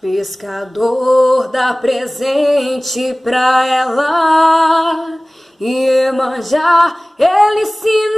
Pescador dá presente pra ela e manjar ele se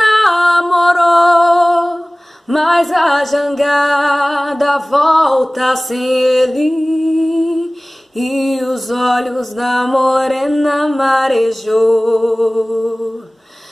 namorou, mas a jangada volta sem ele e os olhos da morena marejou.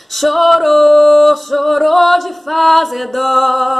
Chorou, chorou de fazer dó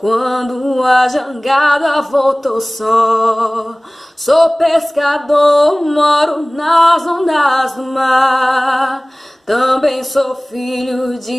quando a jangada voltou só, sou pescador, moro nas ondas do mar. Também sou filho de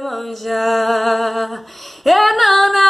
Iemanjá. Enana,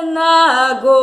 enago,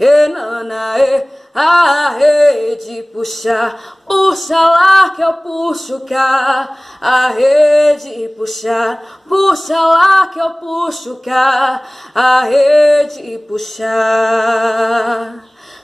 enana, e a rede puxa, puxa lá que eu puxo cá, a rede puxa, puxa lá que eu puxo cá, a rede puxa.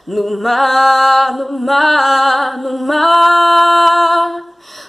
No mar, no mar, no mar,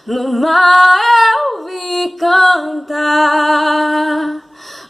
no mar eu vi cantar,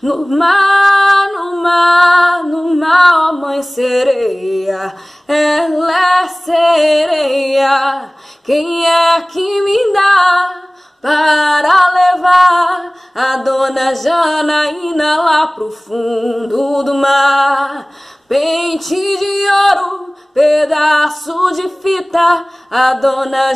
no mar, no mar, no mar, ó mãe sereia ela é sereia. Quem é que me dá para levar a dona Janaína lá pro fundo do mar? Pente de ouro, pedaço de fita. A dona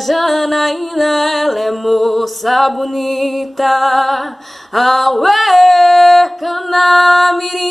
Janaína, ela é moça bonita. Auê, canamirim,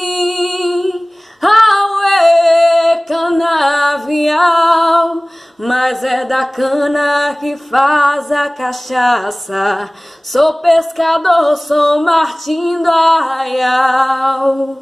Mas é da cana que faz a cachaça. Sou pescador, sou Martim do Arraial.